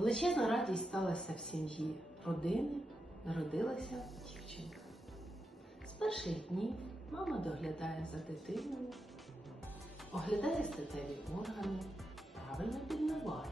Величезна радість сталася в сім'ї. Родини, народилася дівчинка. З перших днів мама доглядає за дитиною, оглядає статеві органи, правильно підмиває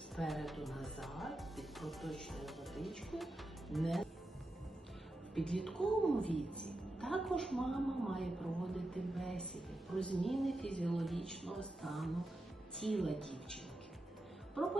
спереду назад під проточною водичкою не в підлітковому віці також мама має проводити бесіди про зміни фізіологічного стану тіла дівчинки,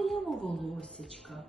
про появу волосячка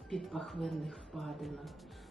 в підпахвинних впадинах,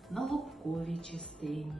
на лобковій частині,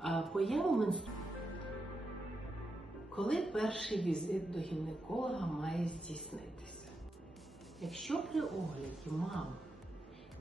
а появу менструації. Коли перший візит до гінеколога має здійснитися? Якщо при огляді мама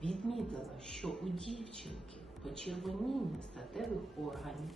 відмітила, що у дівчинки почервоніння статевих органів,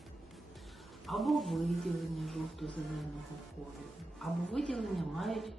або виділення жовто-зеленого кольору, або виділення мають